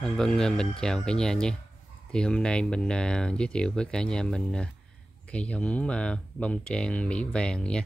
Vâng, mình chào cả nhà nha. Thì hôm nay mình à, giới thiệu với cả nhà mình à, cây giống à, bông trang mỹ vàng nha.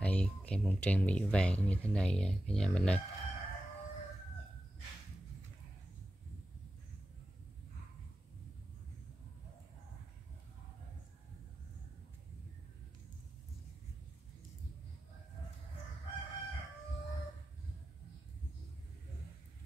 Đây, cây bông trang mỹ vàng như thế này à, cả nhà mình đây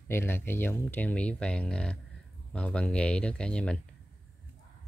Đây là cái giống trang mỹ vàng à, màu vàng nghệ đó cả nhà mình.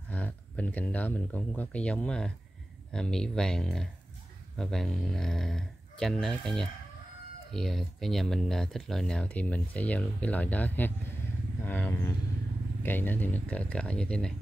À, bên cạnh đó mình cũng có cái giống à, à, mỹ vàng à, màu vàng à, chanh đó cả nhà. Thì à, cả nhà mình à, thích loại nào thì mình sẽ giao luôn cái loại đó ha. À, cây nó thì nó cỡ cỡ như thế này.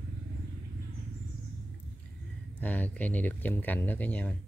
À, cây này được châm cành đó cả nhà mình.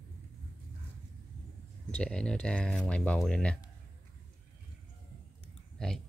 Rễ nó ra ngoài bầu rồi nè. Đây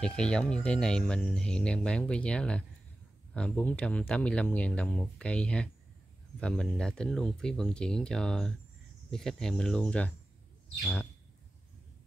thì cây giống như thế này mình hiện đang bán với giá là à, 485.000 đồng một cây ha. Và mình đã tính luôn phí vận chuyển cho với khách hàng mình luôn rồi. Đó.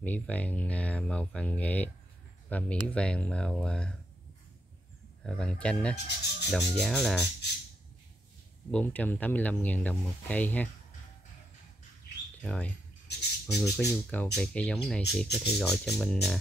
mỹ vàng à, màu vàng nghệ và mỹ vàng màu à, vàng chanh á. Đồng giá là 485.000 đồng một cây ha. Rồi mọi người có nhu cầu về cây giống này thì có thể gọi cho mình à,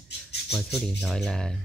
qua số điện thoại là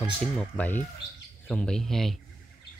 0917 072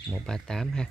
138 ha.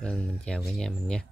Vâng, mình chào cả nhà mình nha.